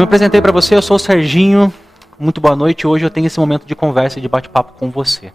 Me apresentei para você, eu sou o Serginho. Muito boa noite. Hoje eu tenho esse momento de conversa e de bate-papo com você.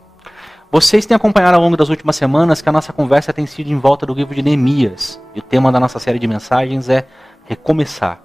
Vocês têm acompanhado ao longo das últimas semanas que a nossa conversa tem sido em volta do livro de Neemias. E o tema da nossa série de mensagens é recomeçar.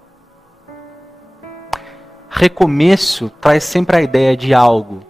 Recomeço traz sempre a ideia de algo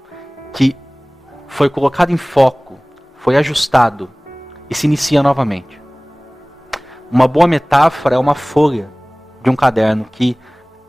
que foi colocado em foco, foi ajustado e se inicia novamente. Uma boa metáfora é uma folha de um caderno que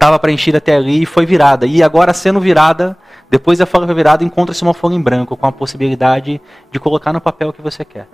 estava preenchida até ali e foi virada. E agora, sendo virada, depois da folha virada, encontra-se uma folha em branco com a possibilidade de colocar no papel o que você quer.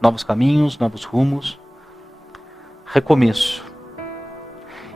Novos caminhos, novos rumos. Recomeço.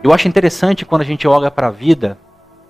Eu acho interessante quando a gente olha para a vida,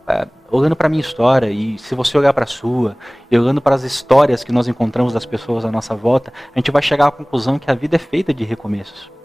é, olhando para a minha história, e se você olhar para a sua, e olhando para as histórias que nós encontramos das pessoas à nossa volta, a gente vai chegar à conclusão que a vida é feita de recomeços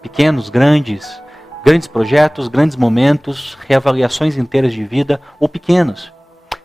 pequenos, grandes, grandes projetos, grandes momentos, reavaliações inteiras de vida ou pequenos.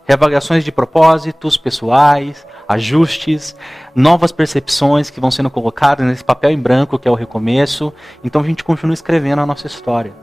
Reavaliações de propósitos pessoais, ajustes, novas percepções que vão sendo colocadas nesse papel em branco que é o recomeço. Então a gente continua escrevendo a nossa história.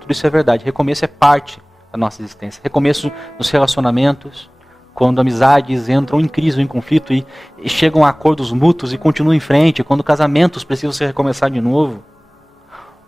Tudo isso é verdade. Recomeço é parte da nossa existência. Recomeço nos relacionamentos, quando amizades entram em crise ou em conflito e, e chegam a acordos mútuos e continuam em frente, quando casamentos precisam se recomeçar de novo.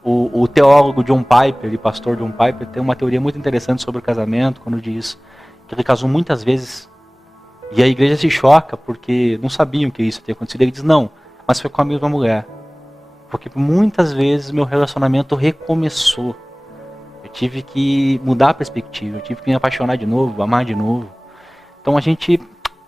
O, o teólogo John Piper, e pastor John Piper, tem uma teoria muito interessante sobre o casamento, quando diz que ele casou muitas vezes e a igreja se choca porque não sabiam que isso tinha acontecido. Ele diz: não, mas foi com a mesma mulher. Porque muitas vezes meu relacionamento recomeçou. Eu tive que mudar a perspectiva, eu tive que me apaixonar de novo, amar de novo. Então a gente,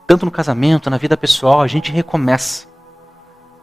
tanto no casamento, na vida pessoal, a gente recomeça.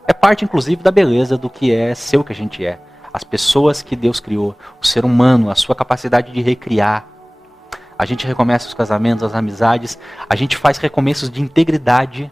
É parte, inclusive, da beleza do que é ser o que a gente é. As pessoas que Deus criou, o ser humano, a sua capacidade de recriar. A gente recomeça os casamentos, as amizades, a gente faz recomeços de integridade.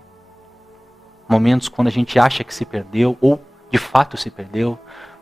Momentos quando a gente acha que se perdeu, ou de fato se perdeu,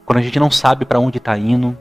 quando a gente não sabe para onde está indo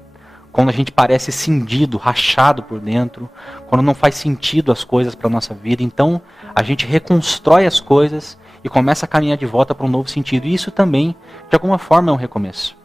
quando a gente parece cindido, rachado por dentro, quando não faz sentido as coisas para a nossa vida. Então, a gente reconstrói as coisas e começa a caminhar de volta para um novo sentido. E isso também, de alguma forma, é um recomeço.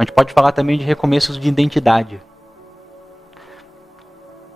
A gente pode falar também de recomeços de identidade.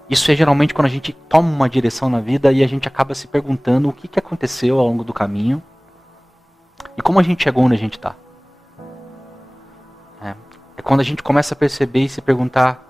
Isso é geralmente quando a gente toma uma direção na vida e a gente acaba se perguntando o que, que aconteceu ao longo do caminho e como a gente chegou onde a gente está. É quando a gente começa a perceber e se perguntar.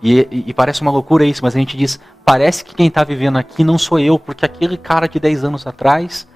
E, e, e, parece uma loucura isso, mas a gente diz: parece que quem está vivendo aqui não sou eu, porque aquele cara de 10 anos atrás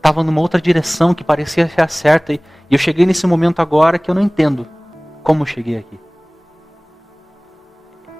estava numa outra direção que parecia ser a certa. E, eu cheguei nesse momento agora que eu não entendo como eu cheguei aqui.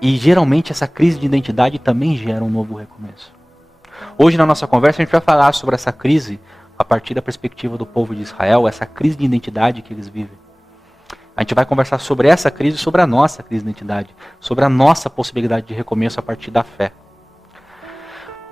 E geralmente essa crise de identidade também gera um novo recomeço. Hoje na nossa conversa a gente vai falar sobre essa crise a partir da perspectiva do povo de Israel, essa crise de identidade que eles vivem. A gente vai conversar sobre essa crise, sobre a nossa crise de identidade, sobre a nossa possibilidade de recomeço a partir da fé.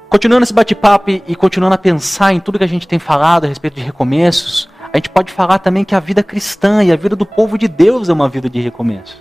Continuando esse bate-papo e continuando a pensar em tudo que a gente tem falado a respeito de recomeços, a gente pode falar também que a vida cristã e a vida do povo de Deus é uma vida de recomeço.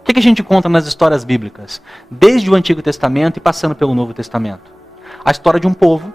O que, a gente encontra nas histórias bíblicas? Desde o Antigo Testamento e passando pelo Novo Testamento. A história de um povo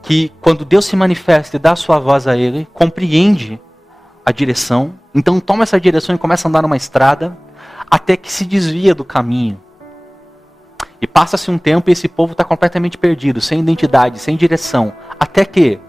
que, quando Deus se manifesta e dá sua voz a ele, compreende a direção. Então toma essa direção e começa a andar numa estrada até que se desvia do caminho. E passa-se um tempo e esse povo está completamente perdido, sem identidade, sem direção. Até que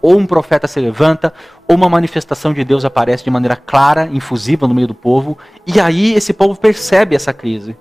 ou um profeta se levanta, ou uma manifestação de Deus aparece de maneira clara, infusiva no meio do povo, e aí esse povo percebe essa crise.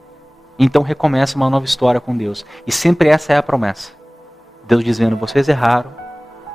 Então recomeça uma nova história com Deus. E sempre essa é a promessa. Deus dizendo: vocês erraram,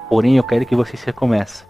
porém eu quero que vocês recomecem.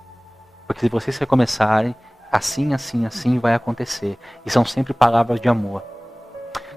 Porque se vocês recomeçarem, assim, assim, assim vai acontecer. E são sempre palavras de amor.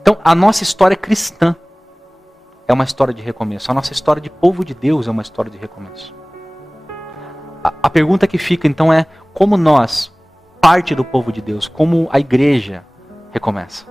Então, a nossa história cristã é uma história de recomeço. A nossa história de povo de Deus é uma história de recomeço. A, a pergunta que fica então é: como nós, parte do povo de Deus, como a igreja recomeça?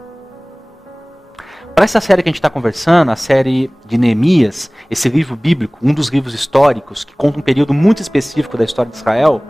Para essa série que a gente está conversando, a série de Neemias, esse livro bíblico, um dos livros históricos que conta um período muito específico da história de Israel,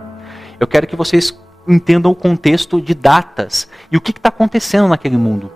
eu quero que vocês entendam o contexto de datas e o que está acontecendo naquele mundo.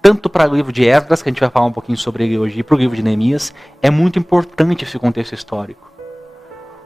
Tanto para o livro de Esdras, que a gente vai falar um pouquinho sobre ele hoje, e para o livro de Neemias, é muito importante esse contexto histórico.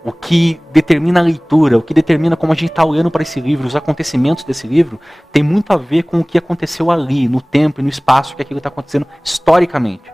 o que determina a leitura, o que determina como a gente está olhando para esse livro, os acontecimentos desse livro, tem muito a ver com o que aconteceu ali, no tempo e no espaço que aquilo está acontecendo historicamente.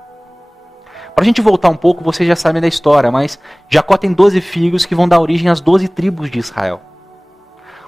Para a gente voltar um pouco, vocês já sabem da história, mas Jacó tem 12 filhos que vão dar origem às 12 tribos de Israel.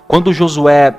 Quando Josué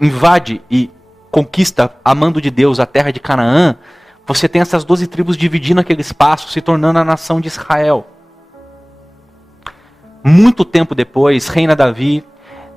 invade e conquista, a mando de Deus, a terra de Canaã, você tem essas 12 tribos dividindo aquele espaço, se tornando a nação de Israel. Muito tempo depois, reina Davi,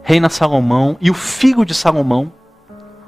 reina Salomão, e o filho de Salomão,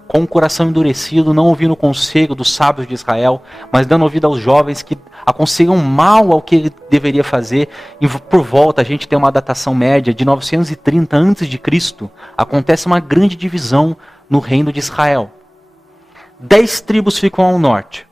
com o coração endurecido, não ouvindo o conselho dos sábios de Israel, mas dando ouvido aos jovens que aconselham mal ao que ele deveria fazer. E por volta, a gente tem uma datação média de 930 a.C., acontece uma grande divisão no reino de Israel. Dez tribos ficam ao norte.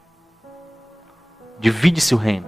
Divide-se o reino.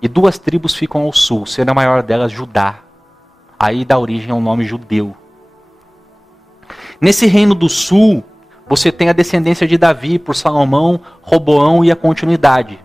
E duas tribos ficam ao sul, sendo a maior delas Judá. Aí dá origem ao nome judeu. Nesse reino do sul, você tem a descendência de Davi por Salomão, Roboão e a continuidade.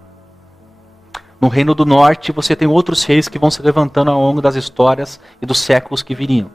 No reino do norte, você tem outros reis que vão se levantando ao longo das histórias e dos séculos que viriam.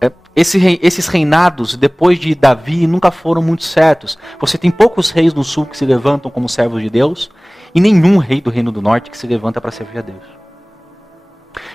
É, esse, esses reinados, depois de Davi, nunca foram muito certos. Você tem poucos reis no sul que se levantam como servos de Deus, e nenhum rei do reino do norte que se levanta para servir a Deus.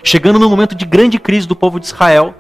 Chegando no momento de grande crise do povo de Israel,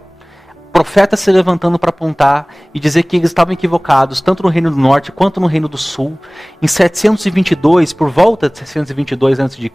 profetas se levantando para apontar e dizer que eles estavam equivocados, tanto no reino do norte quanto no reino do sul. Em 722, por volta de 722 a.C.,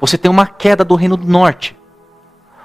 você tem uma queda do reino do norte.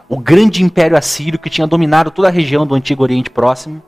O grande império assírio, que tinha dominado toda a região do Antigo Oriente Próximo,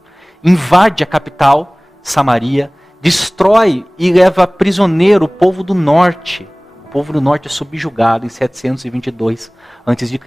invade a capital, Samaria, destrói e leva prisioneiro o povo do norte. O povo do norte é subjugado em 722 a.C.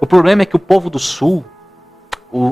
O problema é que o povo do sul,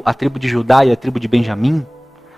a tribo de Judá e a tribo de Benjamim,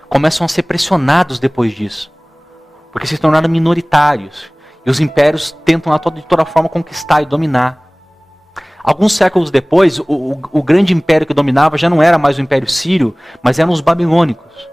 começam a ser pressionados depois disso. Porque se tornaram minoritários. E os impérios tentam de toda forma conquistar e dominar. Alguns séculos depois, o, o, o, grande império que dominava já não era mais o Império Sírio, mas eram os babilônicos,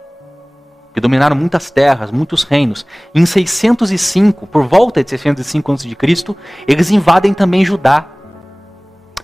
que dominaram muitas terras, muitos reinos. Em 605, por volta de 605 a.C., eles invadem também Judá,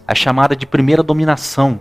a chamada de primeira dominação,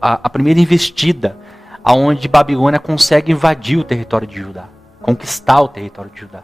a, a primeira investida, aonde Babilônia consegue invadir o território de Judá, conquistar o território de Judá.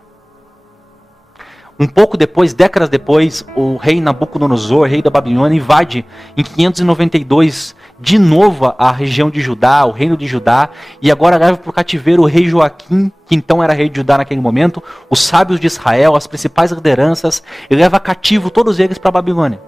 Um pouco depois, décadas depois, o rei Nabucodonosor, rei da Babilônia, invade em 592 de novo a região de Judá, o reino de Judá, e agora leva para o cativeiro o rei Joaquim, que então era rei de Judá naquele momento, os sábios de Israel, as principais lideranças, e leva cativo todos eles para a Babilônia.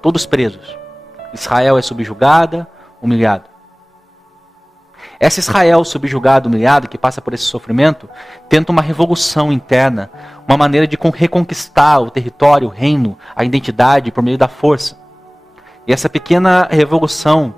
Todos presos. Israel é subjugada, humilhado. Essa Israel subjugada, humilhada, que passa por esse sofrimento, tenta uma revolução interna, uma maneira de reconquistar o território, o reino, a identidade por meio da força. E essa pequena revolução,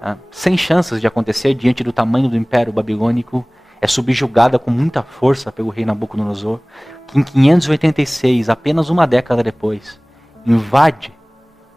ah, sem chances de acontecer diante do tamanho do império babilônico, é subjugada com muita força pelo rei Nabucodonosor, que em 586, apenas uma década depois, invade,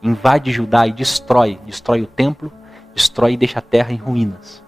invade Judá e destrói, destrói o templo, destrói e deixa a terra em ruínas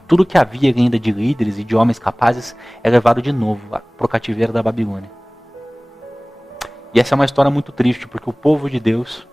tudo que havia ainda de líderes e de homens capazes é levado de novo para o cativeiro da Babilônia. E essa é uma história muito triste, porque o povo de Deus,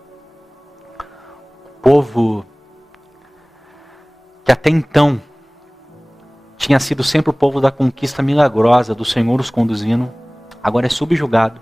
o povo que até então tinha sido sempre o povo da conquista milagrosa, do Senhor os conduzindo, agora é subjugado,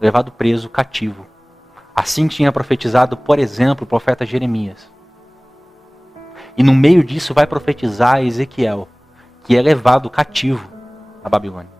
levado preso, cativo. Assim tinha profetizado, por exemplo, o profeta Jeremias. E no meio disso vai profetizar Ezequiel, que é levado cativo à Babilônia.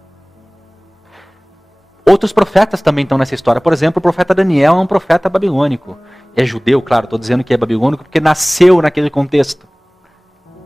Outros profetas também estão nessa história. Por exemplo, o profeta Daniel é um profeta babilônico. É judeu, claro, estou dizendo que é babilônico porque nasceu naquele contexto.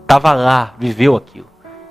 Estava lá, viveu aquilo.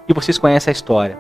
E vocês conhecem a história.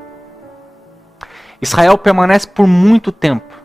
Israel permanece por muito tempo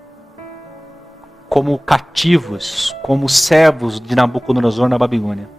como cativos, como servos de Nabucodonosor na Babilônia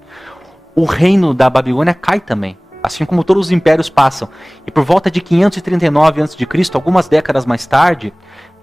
o reino da Babilônia cai também, assim como todos os impérios passam. E por volta de 539 a.C., algumas décadas mais tarde,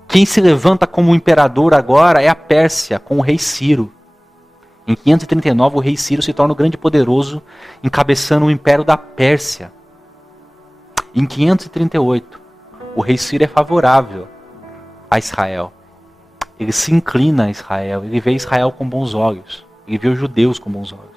quem se levanta como imperador agora é a Pérsia, com o rei Ciro. Em 539, o rei Ciro se torna o grande poderoso, encabeçando o império da Pérsia. Em 538, o rei Ciro é favorável a Israel. ele se inclina a Israel, ele vê Israel com bons olhos, ele vê os judeus com bons olhos.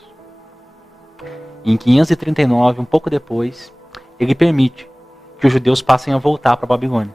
Em 539, um pouco depois, ele permite que os judeus passem a voltar para a Babilônia.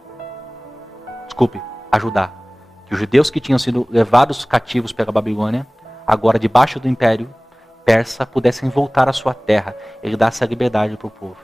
Desculpe, ajudar. Que os judeus que tinham sido levados cativos pela Babilônia, agora debaixo do império persa, pudessem voltar à sua terra. Ele dá essa liberdade para o povo.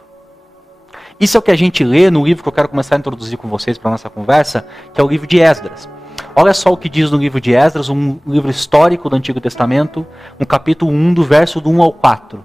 Isso é o que a gente lê no livro que eu quero começar a introduzir com vocês para nossa conversa, que é o livro de Esdras. Olha só o que diz no livro de Esdras, um livro histórico do Antigo Testamento, no capítulo 1, do verso do 1 ao 4.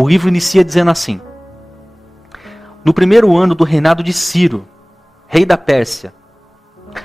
O livro inicia dizendo assim: No primeiro ano do reinado de Ciro, rei da Pérsia,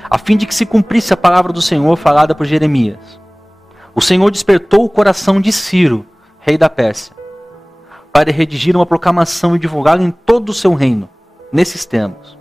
a fim de que se cumprisse a palavra do Senhor falada por Jeremias, o Senhor despertou o coração de Ciro, rei da Pérsia, para redigir uma proclamação e divulgá-la em todo o seu reino, nesses termos.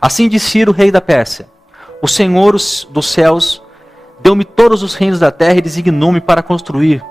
Assim disse Ciro, rei da Pérsia: O Senhor dos céus deu-me todos os reinos da terra e designou-me para construir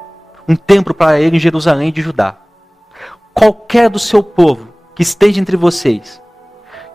um templo para ele em Jerusalém de Judá. Qualquer do seu povo que esteja entre vocês,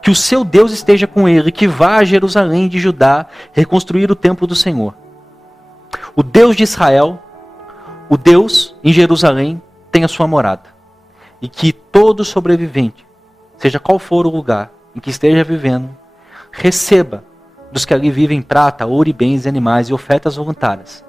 que o seu Deus esteja com ele, que vá a Jerusalém de Judá reconstruir o templo do Senhor. O Deus de Israel, o Deus em Jerusalém, tem a sua morada. E que todo sobrevivente, seja qual for o lugar em que esteja vivendo, receba dos que ali vivem prata, ouro e bens animais e ofertas voluntárias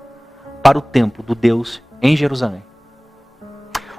para o templo do Deus em Jerusalém.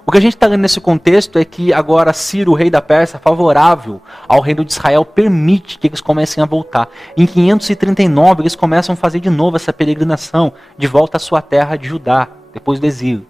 O que a gente está lendo nesse contexto é que agora Ciro, rei da Pérsia, favorável ao reino de Israel, permite que eles comecem a voltar. Em 539, eles começam a fazer de novo essa peregrinação de volta à sua terra de Judá, depois do exílio.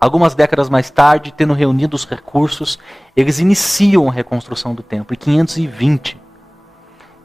Algumas décadas mais tarde, tendo reunido os recursos, eles iniciam a reconstrução do templo, em 520.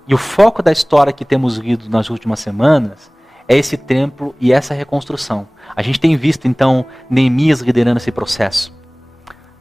E o foco da história que temos lido nas últimas semanas é esse templo e essa reconstrução. A gente tem visto então Neemias liderando esse processo.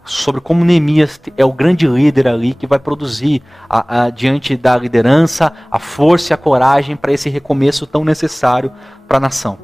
Sobre como Neemias é o grande líder ali que vai produzir, a, a, diante da liderança, a força e a coragem para esse recomeço tão necessário para a nação.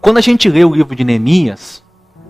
Quando a gente lê o livro de Neemias,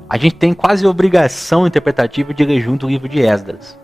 a gente tem quase obrigação interpretativa de ler junto o livro de Esdras.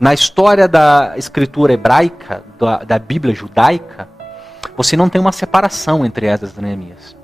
Na história da escritura hebraica, da, da Bíblia judaica, você não tem uma separação entre Esdras e Neemias.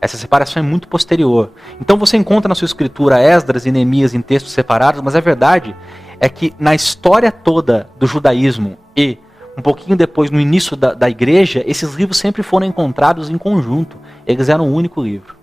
Essa separação é muito posterior. Então você encontra na sua escritura Esdras e Neemias em textos separados, mas a verdade é que na história toda do judaísmo e um pouquinho depois, no início da, da igreja, esses livros sempre foram encontrados em conjunto. Eles eram um único livro.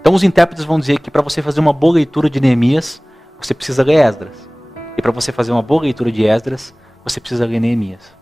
Então os intérpretes vão dizer que para você fazer uma boa leitura de Neemias, você precisa ler Esdras. E para você fazer uma boa leitura de Esdras, você precisa ler Neemias.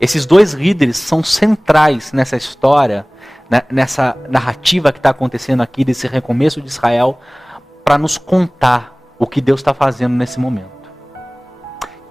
Esses dois líderes são centrais nessa história, né, nessa narrativa que está acontecendo aqui, desse recomeço de Israel, para nos contar o que Deus está fazendo nesse momento.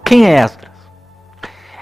Quem é Esdras?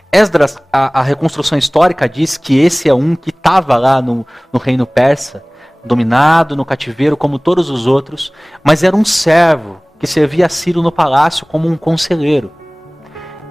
Esdras, a, a reconstrução histórica diz que esse é um que estava lá no, no reino persa, dominado no cativeiro como todos os outros, mas era um servo que servia a Ciro no palácio como um conselheiro.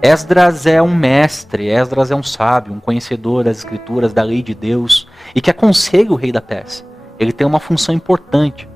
Esdras é um mestre, Esdras é um sábio, um conhecedor das escrituras, da lei de Deus, e que aconselha o rei da Pérsia. Ele tem uma função importante.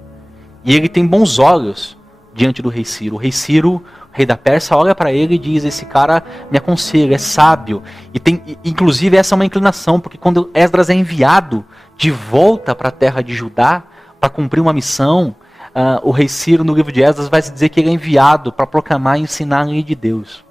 E ele tem bons olhos diante do rei Ciro. O rei Ciro, o rei da Pérsia, olha para ele e diz: Esse cara me aconselha, é sábio. E tem, inclusive, essa é uma inclinação, porque quando Esdras é enviado de volta para a terra de Judá, para cumprir uma missão, uh, o rei Ciro, no livro de Esdras, vai se dizer que ele é enviado para proclamar e ensinar a lei de Deus.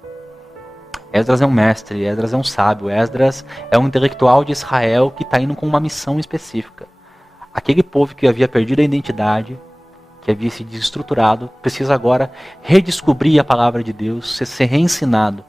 Esdras é um mestre, Esdras é um sábio, Esdras é um intelectual de Israel que está indo com uma missão específica. Aquele povo que havia perdido a identidade, que havia se desestruturado, precisa agora redescobrir a palavra de Deus, ser, ser reensinado.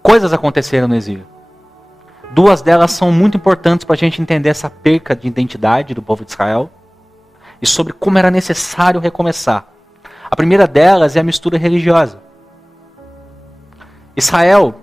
Coisas aconteceram no exílio. Duas delas são muito importantes para a gente entender essa perca de identidade do povo de Israel e sobre como era necessário recomeçar. A primeira delas é a mistura religiosa. Israel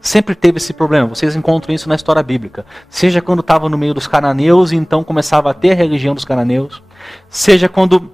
sempre teve esse problema. Vocês encontram isso na história bíblica. Seja quando estava no meio dos cananeus e então começava a ter a religião dos cananeus, seja quando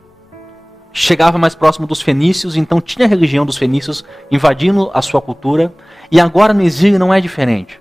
chegava mais próximo dos fenícios, então tinha a religião dos fenícios invadindo a sua cultura, e agora no exílio não é diferente.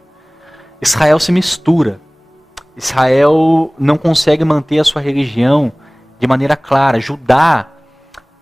Israel se mistura. Israel não consegue manter a sua religião de maneira clara. Judá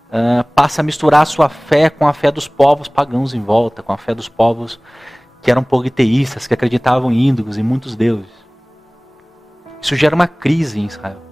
uh, passa a misturar sua fé com a fé dos povos pagãos em volta, com a fé dos povos que eram politeístas, que acreditavam em índogos e muitos deuses. Isso gera uma crise em Israel.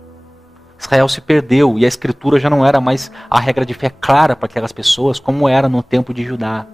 Israel se perdeu e a escritura já não era mais a regra de fé clara para aquelas pessoas, como era no tempo de Judá,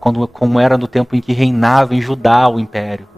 quando, como era no tempo em que reinava em Judá o império.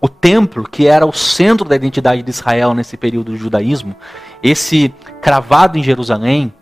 O templo, que era o centro da identidade de Israel nesse período do judaísmo, esse cravado em Jerusalém,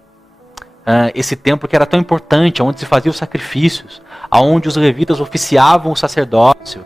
uh, esse templo que era tão importante, onde se faziam os sacrifícios, aonde os levitas oficiavam o sacerdócio,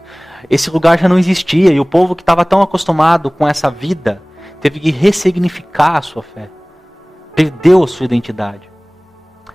esse lugar já não existia e o povo que estava tão acostumado com essa vida teve que ressignificar a sua fé. Perdeu a sua identidade.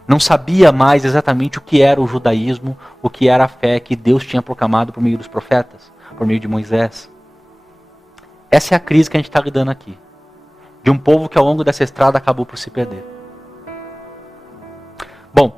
Não sabia mais exatamente o que era o judaísmo, o que era a fé que Deus tinha proclamado por meio dos profetas, por meio de Moisés. Essa é a crise que a gente está lidando aqui. De um povo que ao longo dessa estrada acabou por se perder. Bom,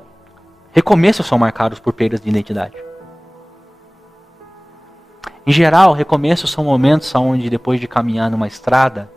recomeços são marcados por perdas de identidade. Em geral, recomeços são momentos onde, depois de caminhar numa estrada,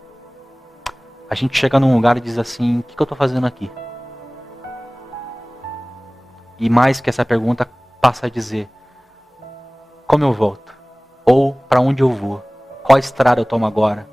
a gente chega num lugar e diz assim: o que, que eu estou fazendo aqui? E mais que essa pergunta passa a dizer: como eu volto? Ou para onde eu vou? Qual estrada eu tomo agora?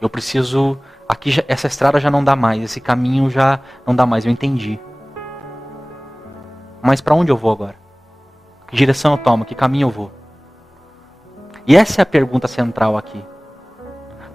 Eu preciso. Aqui já, essa estrada já não dá mais, esse caminho já não dá mais, eu entendi. Mas para onde eu vou agora? Que direção eu tomo? Que caminho eu vou? E essa é a pergunta central aqui.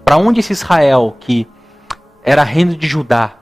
Para onde esse Israel, que era reino de Judá,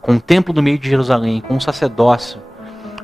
com o templo no meio de Jerusalém, com o sacerdócio,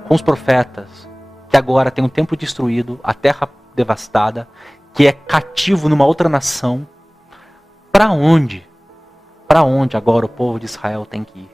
com os profetas, que agora tem um templo destruído, a terra devastada, que é cativo numa outra nação, para onde? Para onde agora o povo de Israel tem que ir?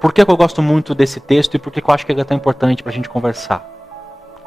Por que, que eu gosto muito desse texto e por que, que eu acho que ele é tão importante para a gente conversar?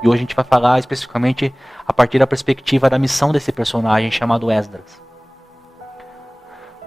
E hoje a gente vai falar especificamente a partir da perspectiva da missão desse personagem chamado Esdras.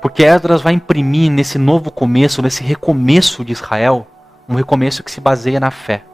Porque Esdras vai imprimir nesse novo começo, nesse recomeço de Israel, um recomeço que se baseia na fé.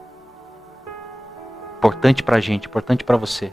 Importante para a gente, importante para você.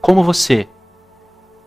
Como você,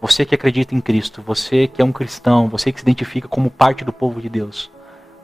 você que acredita em Cristo, você que é um cristão, você que se identifica como parte do povo de Deus,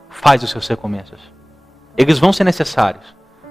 faz os seus recomeços. Eles vão ser necessários,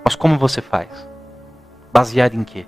mas como você faz? Baseado em quê?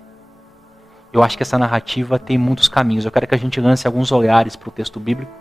Eu acho que essa narrativa tem muitos caminhos. Eu quero que a gente lance alguns olhares para o texto bíblico,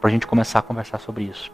para a gente começar a conversar sobre isso.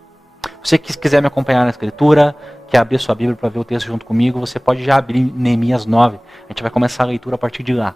Você que quiser me acompanhar na escritura, quer abrir sua Bíblia para ver o texto junto comigo, você pode já abrir Neemias 9. A gente vai começar a leitura a partir de lá.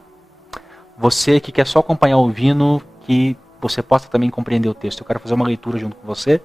Você que quer só acompanhar ouvindo, que você possa também compreender o texto. Eu quero fazer uma leitura junto com você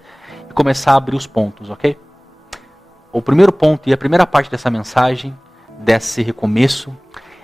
e começar a abrir os pontos, ok? O primeiro ponto e a primeira parte dessa mensagem, desse recomeço,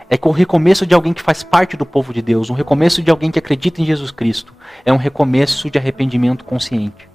é que o recomeço de alguém que faz parte do povo de Deus, um recomeço de alguém que acredita em Jesus Cristo, é um recomeço de arrependimento consciente.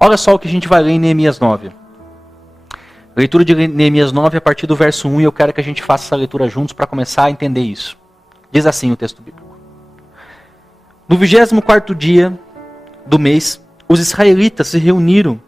Olha só o que a gente vai ler em Neemias 9. Leitura de Neemias 9 a partir do verso 1, e eu quero que a gente faça essa leitura juntos para começar a entender isso. Diz assim o texto bíblico. No 24 dia do mês, os israelitas se reuniram,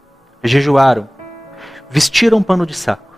jejuaram, vestiram pano de saco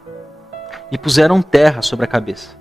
e puseram terra sobre a cabeça.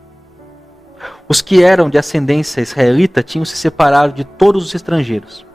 Os que eram de ascendência israelita tinham se separado de todos os estrangeiros.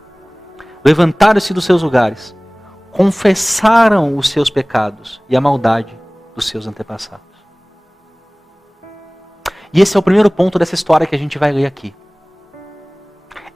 Levantaram-se dos seus lugares, confessaram os seus pecados e a maldade dos seus antepassados. E esse é o primeiro ponto dessa história que a gente vai ler aqui.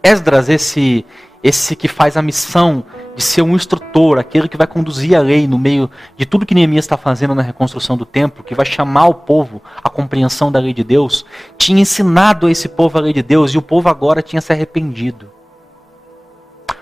Esdras, esse esse que faz a missão de ser um instrutor, aquele que vai conduzir a lei no meio de tudo que Neemias está fazendo na reconstrução do templo, que vai chamar o povo à compreensão da lei de Deus, tinha ensinado a esse povo a lei de Deus e o povo agora tinha se arrependido.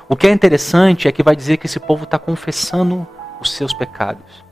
O que é interessante é que vai dizer que esse povo está confessando os seus pecados.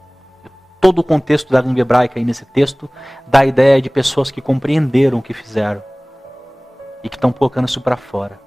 Todo o contexto da língua hebraica aí nesse texto dá a ideia de pessoas que compreenderam o que fizeram e que estão colocando isso para fora.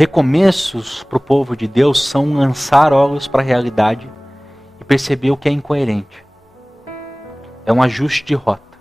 Recomeços para o povo de Deus são lançar olhos para a realidade e perceber o que é incoerente. É um ajuste de rota.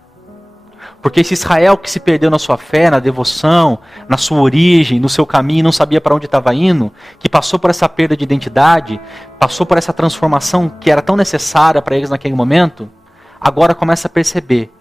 Porque esse Israel que se perdeu na sua fé, na devoção, na sua origem, no seu caminho, não sabia para onde estava indo, que passou por essa perda de identidade, passou por essa transformação que era tão necessária para eles naquele momento, agora começa a perceber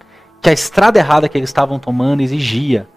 que a estrada errada que eles estavam tomando exigia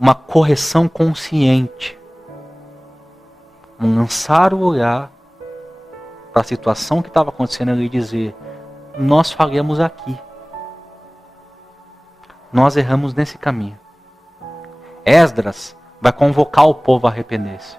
uma correção consciente lançar o olhar para a situação que estava acontecendo ali e dizer: Nós falhamos aqui. nós erramos nesse caminho. Esdras vai convocar o povo a arrepender-se.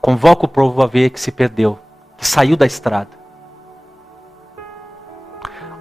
Convoca o povo a ver que se perdeu, que saiu da estrada.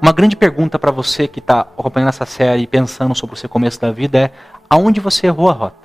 Uma grande pergunta para você que está acompanhando essa série e pensando sobre o seu começo da vida é: aonde você errou a rota?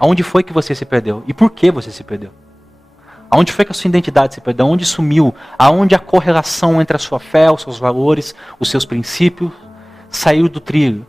Aonde foi que você se perdeu? E por que você se perdeu? Aonde foi que a sua identidade se perdeu? Aonde sumiu? Aonde a correlação entre a sua fé, os seus valores, os seus princípios saiu do trilho?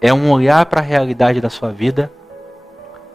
É um olhar para a realidade da sua vida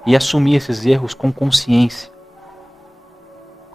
e assumir esses erros com consciência,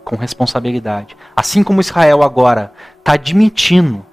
com responsabilidade. Assim como Israel agora está admitindo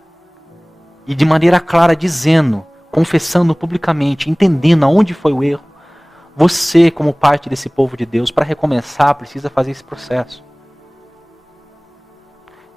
e de maneira clara dizendo, confessando publicamente, entendendo aonde foi o erro, você, como parte desse povo de Deus, para recomeçar, precisa fazer esse processo.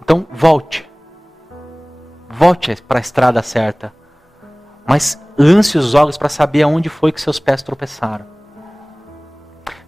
Então, volte. Volte para a estrada certa. Mas lance os olhos para saber aonde foi que seus pés tropeçaram.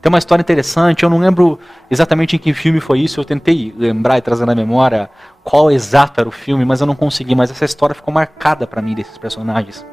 Tem uma história interessante, eu não lembro exatamente em que filme foi isso, eu tentei lembrar e trazer na memória qual exato era o filme, mas eu não consegui, mas essa história ficou marcada para mim desses personagens.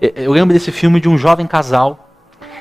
Eu lembro desse filme de um jovem casal.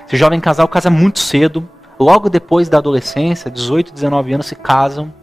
Esse jovem casal casa muito cedo, logo depois da adolescência, 18, 19 anos, se casam.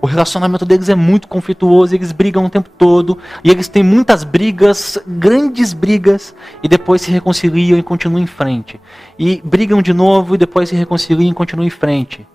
O relacionamento deles é muito conflituoso, eles brigam o tempo todo, e eles têm muitas brigas, grandes brigas, e depois se reconciliam e continuam em frente. E brigam de novo e depois se reconciliam e continuam em frente.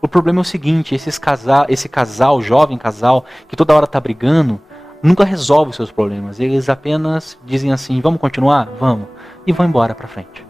O problema é o seguinte, esses casal, esse casal, jovem casal, que toda hora está brigando, nunca resolve os seus problemas. Eles apenas dizem assim, vamos continuar? Vamos. E vão embora para frente.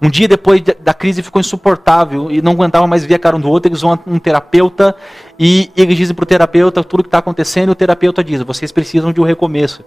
Um dia depois da crise ficou insuportável e não aguentavam mais ver a cara um do outro, eles vão a um terapeuta e eles dizem para o terapeuta tudo o que está acontecendo e o terapeuta diz, vocês precisam de um recomeço.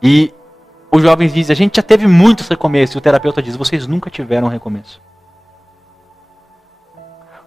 E os jovens dizem, a gente já teve muitos recomeços. E o terapeuta diz, vocês nunca tiveram recomeço.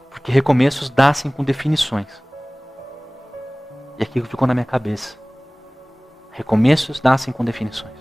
Porque recomeços nascem com definições. E aquilo ficou na minha cabeça. Recomeços nascem com definições.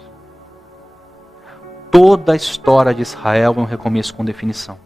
Toda a história de Israel é um recomeço com definição.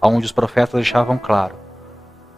Onde os profetas deixavam claro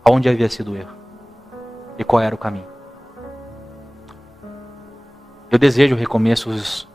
aonde havia sido o erro e qual era o caminho. Eu desejo recomeços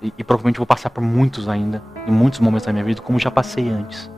e, e, provavelmente vou passar por muitos ainda, em muitos momentos da minha vida, como já passei antes.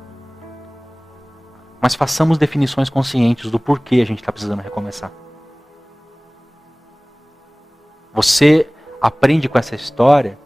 Mas façamos definições conscientes do porquê a gente está precisando recomeçar. Você aprende com essa história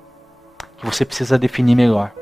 que você precisa definir melhor.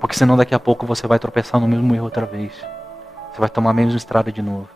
Porque senão daqui a pouco você vai tropeçar no mesmo erro outra vez. Você vai tomar a mesma estrada de novo.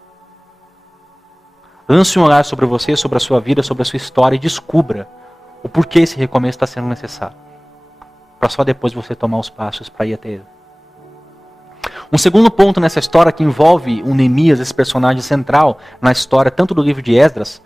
Lance um olhar sobre você, sobre a sua vida, sobre a sua história e descubra o porquê esse recomeço está sendo necessário. Para só depois você tomar os passos para ir até ele. Um segundo ponto nessa história que envolve o Neemias, esse personagem central na história, tanto do livro de Esdras,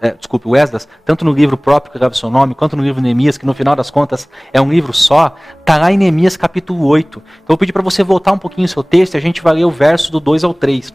é, desculpe, o Esdras, tanto no livro próprio que leva seu nome, quanto no livro Neemias, que no final das contas é um livro só, está lá em Neemias capítulo 8. Então eu vou pedir para você voltar um pouquinho o seu texto e a gente vai ler o verso do 2 ao 3.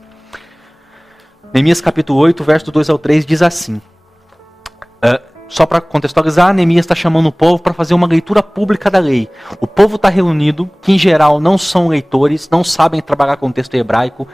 Neemias capítulo 8, verso do 2 ao 3 diz assim. Uh, só para contextualizar, Neemias está chamando o povo para fazer uma leitura pública da lei. O povo está reunido, que em geral não são leitores, não sabem trabalhar com o texto hebraico,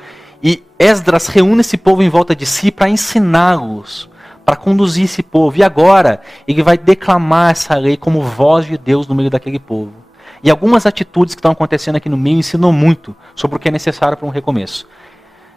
e Esdras reúne esse povo em volta de si para ensiná-los para conduzir esse povo. E agora, ele vai declamar essa lei como voz de Deus no meio daquele povo. E algumas atitudes que estão acontecendo aqui no meio ensinam muito sobre o que é necessário para um recomeço.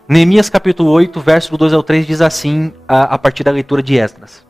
Neemias capítulo 8, verso 2 ao 3 diz assim, a, a partir da leitura de Esdras.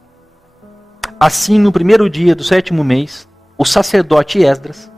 Assim, no primeiro dia do sétimo mês, o sacerdote Esdras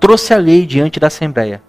trouxe a lei diante da assembleia,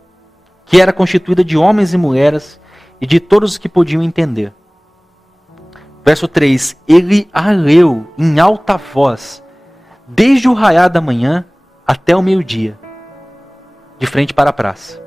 que era constituída de homens e mulheres e de todos os que podiam entender. Verso 3: Ele a leu em alta voz, desde o raiar da manhã até o meio-dia, de frente para a praça.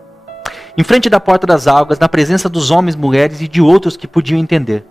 Em frente da porta das águas, na presença dos homens, mulheres e de outros que podiam entender.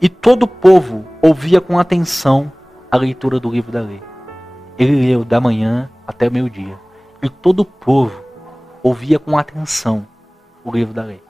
E todo o povo ouvia com atenção a leitura do livro da lei. Ele leu da manhã até o meio-dia. E todo o povo ouvia com atenção o livro da lei.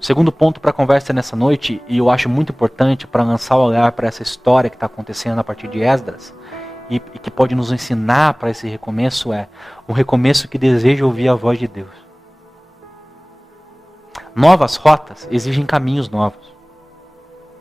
O segundo ponto para a conversa nessa noite, e eu acho muito importante para lançar o olhar para essa história que está acontecendo a partir de Esdras, e, e que pode nos ensinar para esse recomeço, é um recomeço que deseja ouvir a voz de Deus. Novas rotas exigem caminhos novos.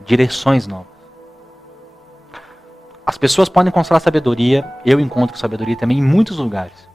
direções novas. As pessoas podem encontrar sabedoria, eu encontro sabedoria também em muitos lugares.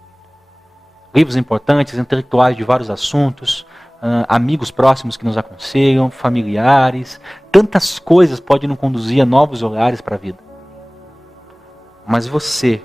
Livros importantes, intelectuais de vários assuntos, uh, amigos próximos que nos aconselham, familiares, tantas coisas podem nos conduzir a novos olhares para a vida. Mas você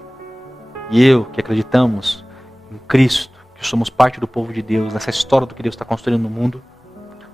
e eu que acreditamos em Cristo, que somos parte do povo de Deus, nessa história do que Deus está construindo no mundo,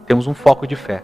temos um foco de fé.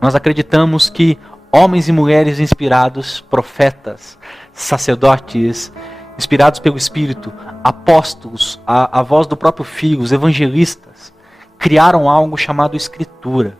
Nós acreditamos que homens e mulheres inspirados, profetas, sacerdotes, inspirados pelo Espírito, apóstolos, a, a voz do próprio Filho, os evangelistas, criaram algo chamado Escritura,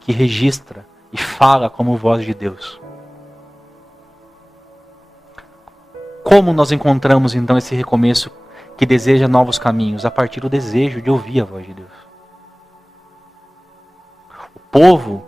que registra e fala como voz de Deus. Como nós encontramos então esse recomeço que deseja novos caminhos? A partir do desejo de ouvir a voz de Deus. O povo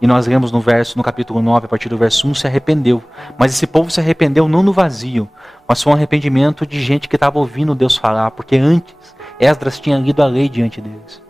e nós lemos no verso, no capítulo 9, a partir do verso 1, se arrependeu. Mas esse povo se arrependeu não no vazio, mas foi um arrependimento de gente que estava ouvindo Deus falar, porque antes Esdras tinha lido a lei diante deles.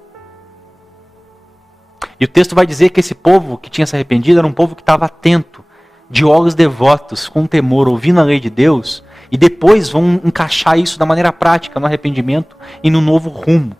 E o texto vai dizer que esse povo que tinha se arrependido era um povo que estava atento, de olhos devotos, com temor, ouvindo a lei de Deus, e depois vão encaixar isso da maneira prática, no arrependimento e no novo rumo.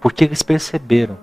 Porque eles perceberam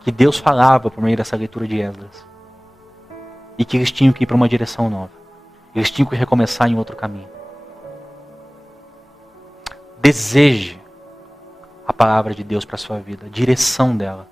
que Deus falava por meio dessa leitura de Esdras. E que eles tinham que ir para uma direção nova. Eles tinham que recomeçar em outro caminho. Deseje a palavra de Deus para a sua vida, a direção dela.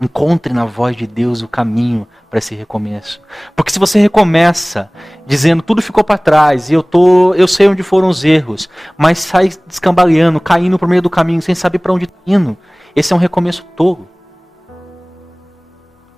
Encontre na voz de Deus o caminho para esse recomeço. Porque se você recomeça dizendo tudo ficou para trás e eu tô, eu sei onde foram os erros, mas sai descambaleando, caindo por meio do caminho sem saber para onde está indo, esse é um recomeço tolo.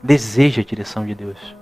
Deseje a direção de Deus.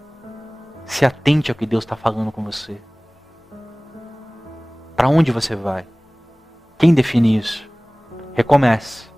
Se atente ao que Deus está falando com você. Para onde você vai? Quem define isso? Recomece.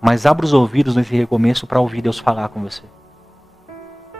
Mas abra os ouvidos nesse recomeço para ouvir Deus falar com você.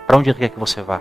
Para onde quer que você vá?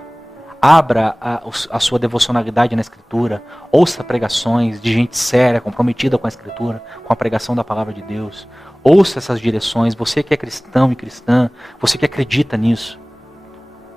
Abra a, a, sua devocionalidade na Escritura. Ouça pregações de gente séria, comprometida com a Escritura, com a pregação da palavra de Deus. Ouça essas direções. Você que é cristão e cristã, você que acredita nisso.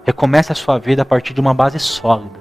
Recomece a sua vida a partir de uma base sólida.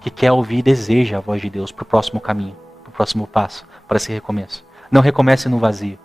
Que quer ouvir e deseja a voz de Deus para o próximo caminho, para o próximo passo, para esse recomeço. Não recomece no vazio.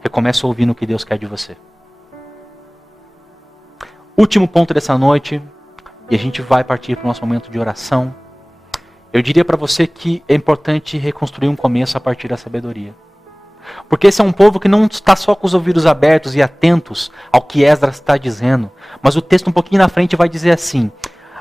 Recomece ouvindo o que Deus quer de você. Último ponto dessa noite, e a gente vai partir para o nosso momento de oração. Eu diria para você que é importante reconstruir um começo a partir da sabedoria. Porque esse é um povo que não está só com os ouvidos abertos e atentos ao que Esdras está dizendo. Mas o texto um pouquinho na frente vai dizer assim.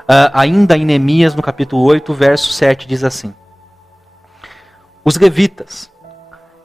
Uh, ainda em Neemias, no capítulo 8, verso 7, diz assim. Os levitas,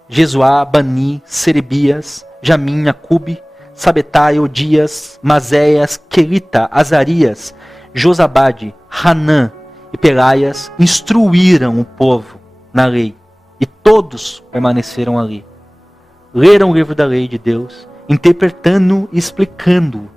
Jesuá, Bani, Serebias, Jamim, Acube, Sabetai, Odias, Mazéias, Quelita, Azarias, Josabade, Hanã e Pelaias instruíram o povo na lei e todos permaneceram ali. Leram o livro da lei de Deus, interpretando e explicando,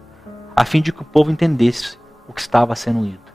a fim de que o povo entendesse o que estava sendo lido.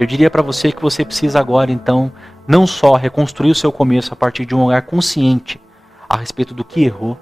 Eu diria para você que você precisa agora, então, não só reconstruir o seu começo a partir de um olhar consciente a respeito do que errou,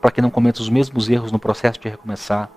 para que não cometa os mesmos erros no processo de recomeçar,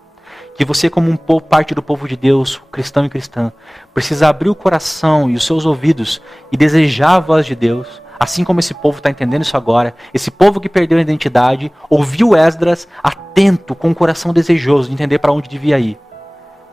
que você, como um parte do povo de Deus, cristão e cristã, precisa abrir o coração e os seus ouvidos e desejar a voz de Deus, assim como esse povo está entendendo isso agora. Esse povo que perdeu a identidade, ouviu Esdras atento, com o coração desejoso de entender para onde devia ir.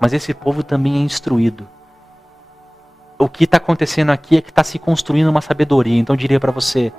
Mas esse povo também é instruído. O que está acontecendo aqui é que está se construindo uma sabedoria. Então eu diria para você: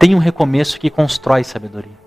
tem um recomeço que constrói sabedoria.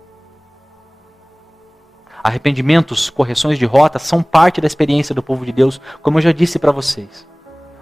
Arrependimentos, correções de rota são parte da experiência do povo de Deus, como eu já disse para vocês.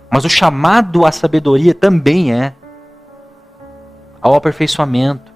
Mas o chamado à sabedoria também é ao aperfeiçoamento.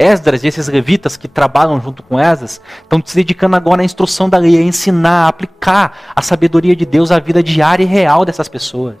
Esdras e esses levitas que trabalham junto com Esdras estão se dedicando agora à instrução da lei, a ensinar, a aplicar a sabedoria de Deus à vida diária e real dessas pessoas.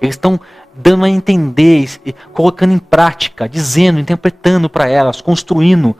Eles estão dando a entender, colocando em prática, dizendo, interpretando para elas, construindo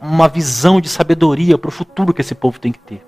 uma visão de sabedoria para o futuro que esse povo tem que ter.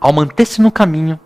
Ao manter-se no caminho,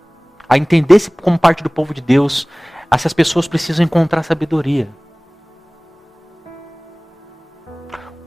a entender-se como parte do povo de Deus, essas pessoas precisam encontrar sabedoria.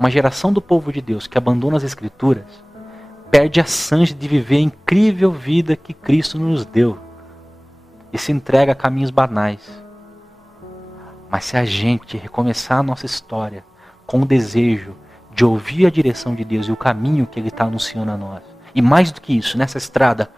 Uma geração do povo de Deus que abandona as Escrituras perde a chance de viver a incrível vida que Cristo nos deu e se entrega a caminhos banais. Mas se a gente recomeçar a nossa história com o desejo de ouvir a direção de Deus e o caminho que Ele está anunciando a nós, e mais do que isso, nessa estrada,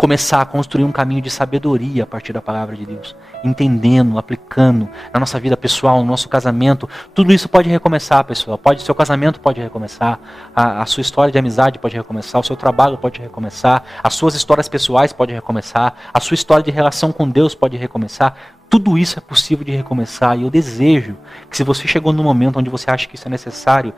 começar a construir um caminho de sabedoria a partir da palavra de Deus, entendendo, aplicando na nossa vida pessoal, no nosso casamento. Tudo isso pode recomeçar, pessoal. Pode, seu casamento pode recomeçar, a, a sua história de amizade pode recomeçar, o seu trabalho pode recomeçar, as suas histórias pessoais podem recomeçar, a sua história de relação com Deus pode recomeçar. Tudo isso é possível de recomeçar e eu desejo que se você chegou no momento onde você acha que isso é necessário,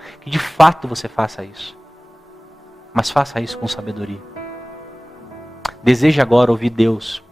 que de fato você faça isso. Mas faça isso com sabedoria. Deseje agora ouvir Deus.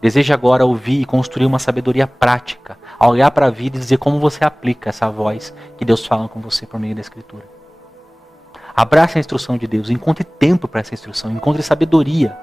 Deseje agora ouvir e construir uma sabedoria prática. Olhar para a vida e dizer como você aplica essa voz que Deus fala com você por meio da Escritura. Abrace a instrução de Deus. Encontre tempo para essa instrução. Encontre sabedoria.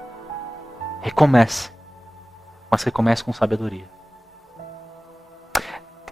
Recomece. Mas recomece com sabedoria.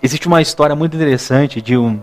Existe uma história muito interessante de um,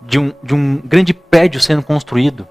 de um, de um grande prédio sendo construído.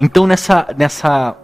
Então, nessa, nessa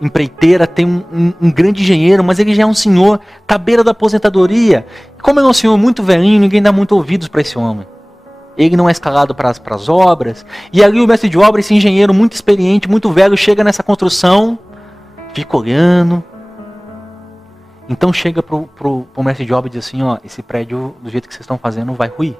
empreiteira, tem um, um, um, grande engenheiro, mas ele já é um senhor, tá à beira da aposentadoria. E como ele é um senhor muito velhinho, ninguém dá muito ouvidos para esse homem. Ele não é escalado para as obras. E ali o mestre de obra, esse engenheiro muito experiente, muito velho, chega nessa construção, fica olhando. Então chega pro, pro, pro mestre de obra e diz assim, ó, esse prédio, do jeito que vocês estão fazendo, vai ruir.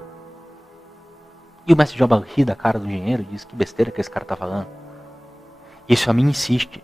E o mestre de obra ri da cara do engenheiro, diz que besteira que esse cara está falando. E esse homem insiste.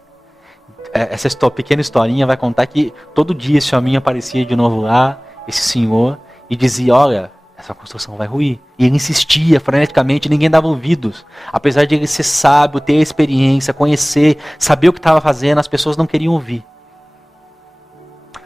É, essa pequena historinha vai contar que todo dia esse homem aparecia de novo lá, esse senhor, e dizia: Olha, essa construção vai ruir. E ele insistia freneticamente, ninguém dava ouvidos. Apesar de ele ser sábio, ter experiência, conhecer, saber o que estava fazendo, as pessoas não queriam ouvir.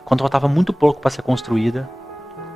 Quando faltava muito pouco para ser construída,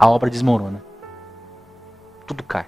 a obra desmorona. Tudo cai.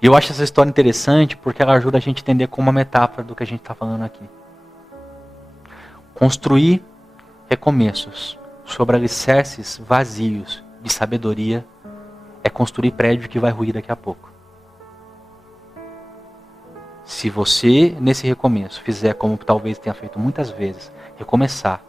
E eu acho essa história interessante porque ela ajuda a gente a entender como uma metáfora do que a gente está falando aqui. Construir recomeços sobre alicerces vazios de sabedoria é construir prédio que vai ruir daqui a pouco. Se você, nesse recomeço, fizer como talvez tenha feito muitas vezes, recomeçar,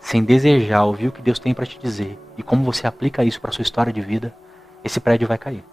sem desejar ouvir o que Deus tem para te dizer e como você aplica isso para sua história de vida, esse prédio vai cair.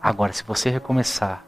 Agora, se você recomeçar,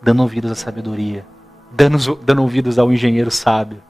dando ouvidos à sabedoria, dando, dando ouvidos ao engenheiro sábio,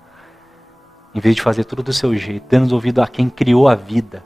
em vez de fazer tudo do seu jeito, dando ouvido a quem criou a vida,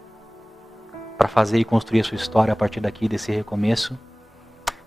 para fazer e construir a sua história a partir daqui, desse recomeço,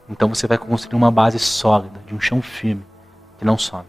então você vai construir uma base sólida, de um chão firme, que não some.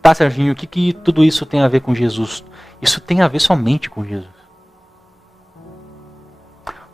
Tá, Serginho, o que, que tudo isso tem a ver com Jesus? Isso tem a ver somente com Jesus.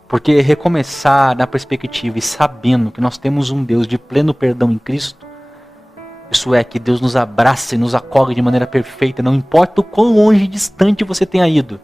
Porque recomeçar na perspectiva e sabendo que nós temos um Deus de pleno perdão em Cristo, isso é, que Deus nos abraça e nos acolhe de maneira perfeita, não importa o quão longe e distante você tenha ido.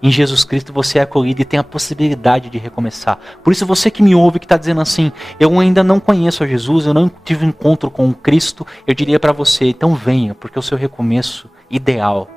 Em Jesus Cristo você é acolhido e tem a possibilidade de recomeçar. Por isso, você que me ouve, que está dizendo assim: Eu ainda não conheço a Jesus, eu não tive um encontro com Cristo, eu diria para você: então venha, porque o seu recomeço ideal,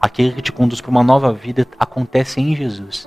aquele que te conduz para uma nova vida, acontece em Jesus.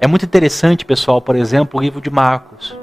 É muito interessante, pessoal, por exemplo, o livro de Marcos.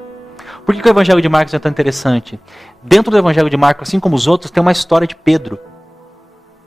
Por que, que o Evangelho de Marcos é tão interessante? Dentro do Evangelho de Marcos, assim como os outros, tem uma história de Pedro.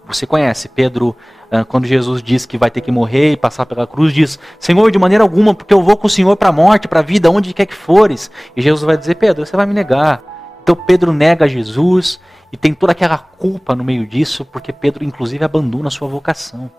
Você conhece Pedro, ah, quando Jesus diz que vai ter que morrer e passar pela cruz, diz: Senhor, de maneira alguma, porque eu vou com o Senhor para a morte, para a vida, onde quer que fores. E Jesus vai dizer: Pedro, você vai me negar. Então Pedro nega Jesus e tem toda aquela culpa no meio disso, porque Pedro, inclusive, abandona a sua vocação.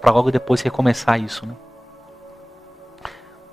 Para logo depois recomeçar isso, né?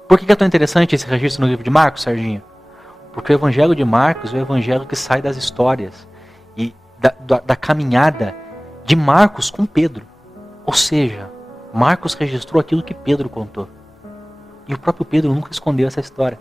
Por que, é tão interessante esse registro no livro de Marcos, Serginho? Porque o evangelho de Marcos é o evangelho que sai das histórias e da, da, da caminhada de Marcos com Pedro. Ou seja, Marcos registrou aquilo que Pedro contou. E o próprio Pedro nunca escondeu essa história.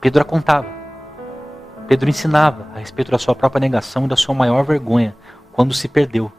Pedro a contava. Pedro ensinava a respeito da sua própria negação e da sua maior vergonha quando se perdeu.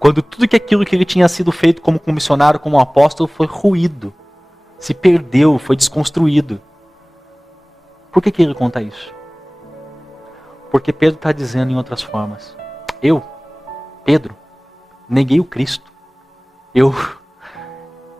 Quando tudo que aquilo que ele tinha sido feito como missionário, como apóstolo, foi ruído se perdeu, foi desconstruído. Por que, que ele conta isso? Porque Pedro está dizendo em outras formas: Eu, Pedro, neguei o Cristo. Eu,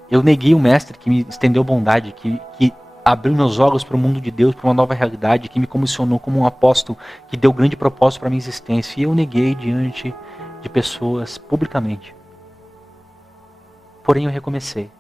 eu neguei o Mestre que me estendeu bondade, que, que abriu meus olhos para o mundo de Deus, para uma nova realidade, que me comissionou como um apóstolo, que deu grande propósito para minha existência. E eu neguei diante de pessoas publicamente. Porém, eu recomecei.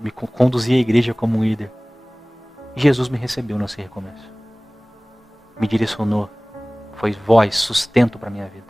Me conduzi à igreja como um líder. Jesus me recebeu nesse recomeço. Me direcionou. Foi voz, sustento para a minha vida.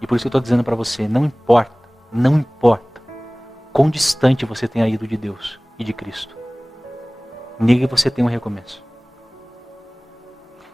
E por isso eu estou dizendo para você: não importa, não importa quão distante você tenha ido de Deus e de Cristo. Nele você tem um recomeço.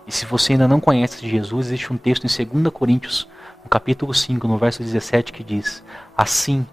E se você ainda não conhece Jesus, existe um texto em 2 Coríntios, no capítulo 5, no verso 17, que diz: Assim,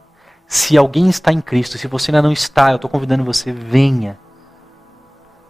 se alguém está em Cristo, se você ainda não está, eu estou convidando você, venha.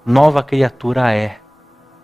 Nova criatura é.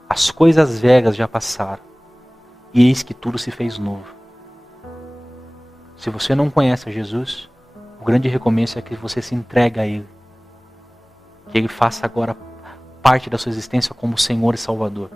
As coisas velhas já passaram. E eis que tudo se fez novo. Se você não conhece a Jesus, o grande recomeço é que você se entregue a Ele. Que Ele faça agora parte da sua existência como Senhor e Salvador.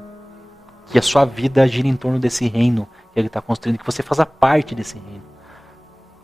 Que a sua vida gira em torno desse reino que Ele está construindo, que você faça parte desse reino.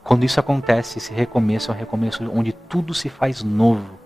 Quando isso acontece, esse recomeço é um recomeço onde tudo se faz novo.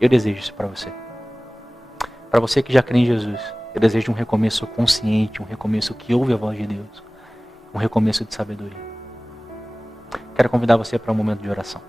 Eu desejo isso para você. Para você que já crê em Jesus, eu desejo um recomeço consciente, um recomeço que ouve a voz de Deus, um recomeço de sabedoria. Quero convidar você para um momento de oração.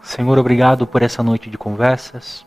Senhor, obrigado por essa noite de conversas,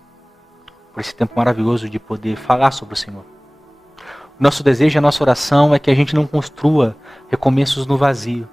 por esse tempo maravilhoso de poder falar sobre o Senhor. Nosso desejo, a nossa oração é que a gente não construa recomeços no vazio.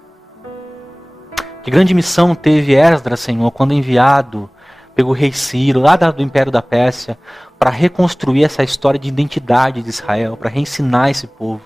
Que grande missão teve Esdras, Senhor, quando enviado pelo rei Ciro, lá do Império da Pérsia, para reconstruir essa história de identidade de Israel, para reensinar esse povo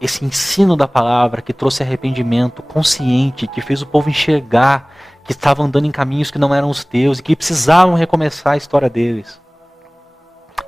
esse ensino da palavra que trouxe arrependimento consciente, que fez o povo enxergar que estavam andando em caminhos que não eram os teus e que precisavam recomeçar a história deles.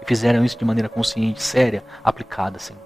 Fizeram isso de maneira consciente, séria, aplicada, Senhor.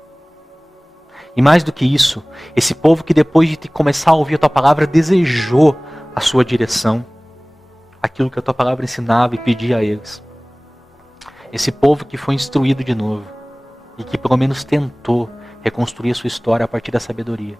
E mais do que isso, esse povo que depois de começar a ouvir a tua palavra desejou a sua direção, aquilo que a tua palavra ensinava e pedia a eles. Esse povo que foi instruído de novo e que pelo menos tentou reconstruir a sua história a partir da sabedoria.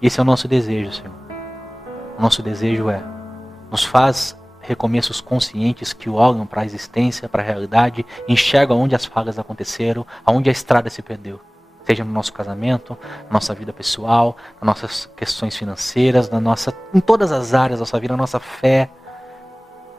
Esse é o nosso desejo, Senhor. O nosso desejo é nos faz recomeços conscientes que olham para a existência, para a realidade, enxergam onde as falhas aconteceram, aonde a estrada se perdeu. Seja no nosso casamento, na nossa vida pessoal, nas nossas questões financeiras, na nossa, em todas as áreas da nossa vida, na nossa fé.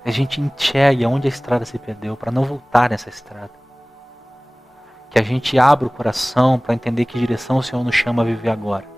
A gente enxergue onde a estrada se perdeu para não voltar nessa estrada que a gente abra o coração para entender que direção o Senhor nos chama a viver agora.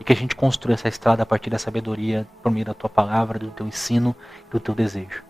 E que a gente construa essa estrada a partir da sabedoria, por meio da tua palavra, do teu ensino e do teu desejo.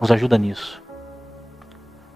Nos ajuda nisso.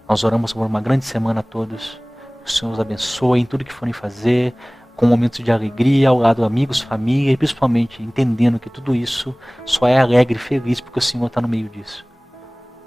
Nós oramos por uma grande semana a todos. Que o Senhor os abençoe em tudo que forem fazer, com momentos de alegria, ao lado de amigos, família, e principalmente entendendo que tudo isso só é alegre e feliz porque o Senhor está no meio disso.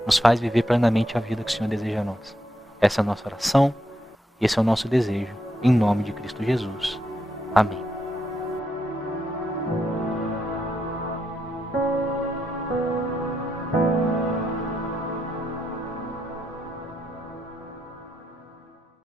Nos faz viver plenamente a vida que o Senhor deseja a nós. Essa é a nossa oração, esse é o nosso desejo, em nome de Cristo Jesus. Amém.